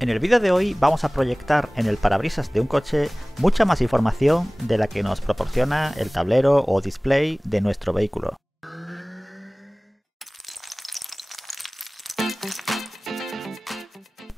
En el vídeo de hoy vamos a proyectar en el parabrisas de un coche mucha más información de la que nos proporciona el tablero o display de nuestro vehículo.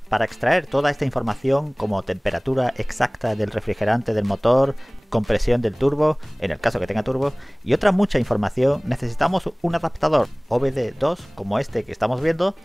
Para extraer toda esta información como temperatura exacta del refrigerante del motor, compresión del turbo, en el caso que tenga turbo, y otra mucha información, necesitamos un adaptador OBD2 como este que estamos viendo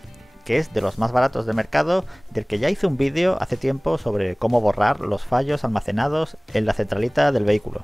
que es de los más baratos del mercado, del que ya hice un vídeo hace tiempo sobre cómo borrar los fallos almacenados en la centralita del vehículo.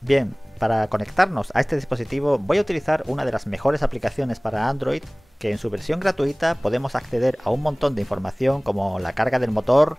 Bien, para conectarnos a este dispositivo voy a utilizar una de las mejores aplicaciones para Android, que en su versión gratuita podemos acceder a un montón de información como la carga del motor,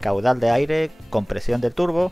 caudal de aire, compresión del turbo,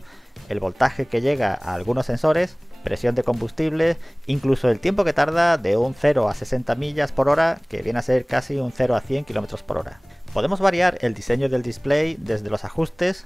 el voltaje que llega a algunos sensores, presión de combustible, incluso el tiempo que tarda de un 0 a 60 millas por hora, que viene a ser casi un 0 a 100 km por hora. Podemos variar el diseño del display desde los ajustes,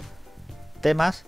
temas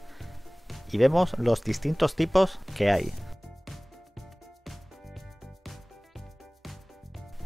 y vemos los distintos tipos que hay.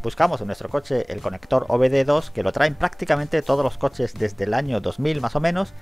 Buscamos en nuestro coche el conector OBD2 que lo traen prácticamente todos los coches desde el año 2000 más o menos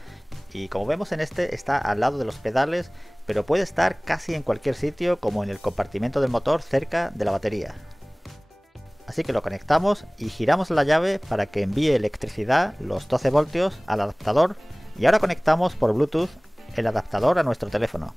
y como vemos en este está al lado de los pedales pero puede estar casi en cualquier sitio como en el compartimento del motor cerca de la batería. Así que lo conectamos y giramos la llave para que envíe electricidad los 12 voltios al adaptador y ahora conectamos por Bluetooth el adaptador a nuestro teléfono.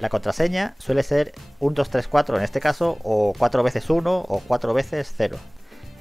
La contraseña suele ser 1234 en este caso, o 4 veces 1 o 4 veces 0.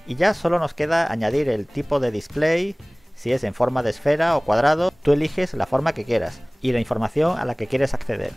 Y ya solo nos queda añadir el tipo de display, si es en forma de esfera o cuadrado, tú eliges la forma que quieras y la información a la que quieres acceder.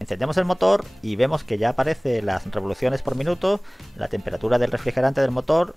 Encendemos el motor y vemos que ya aparece las revoluciones por minuto, la temperatura del refrigerante del motor,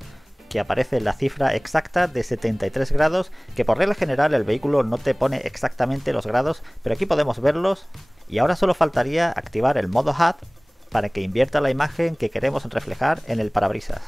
que aparece la cifra exacta de 73 grados, que por regla general el vehículo no te pone exactamente los grados, pero aquí podemos verlos y ahora solo faltaría activar el modo HUD para que invierta la imagen que queremos reflejar en el parabrisas.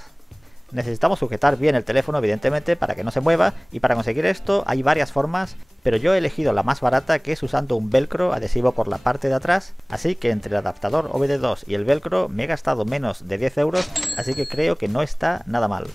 Necesitamos sujetar bien el teléfono evidentemente para que no se mueva y para conseguir esto hay varias formas, pero yo he elegido la más barata que es usando un velcro adhesivo por la parte de atrás, así que entre el adaptador OBD2 y el velcro me he gastado menos de 10 euros, así que creo que no está nada mal.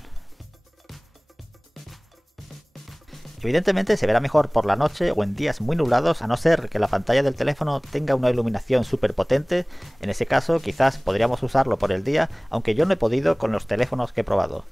Evidentemente se verá mejor por la noche o en días muy nublados a no ser que la pantalla del teléfono tenga una iluminación súper potente, en ese caso quizás podríamos usarlo por el día, aunque yo no he podido con los teléfonos que he probado.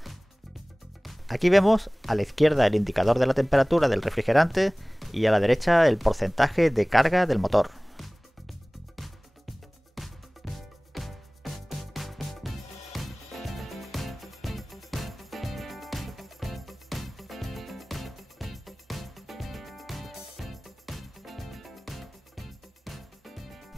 Aquí vemos a la izquierda el indicador de la temperatura del refrigerante y a la derecha el porcentaje de carga del motor.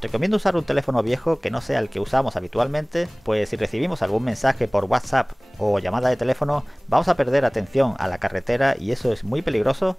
Recomiendo usar un teléfono viejo que no sea el que usamos habitualmente, pues si recibimos algún mensaje por WhatsApp o llamada de teléfono, vamos a perder atención a la carretera y eso es muy peligroso.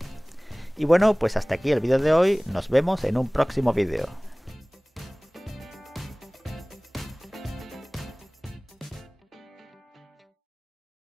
Y bueno, pues hasta aquí el vídeo de hoy, nos vemos en un próximo vídeo.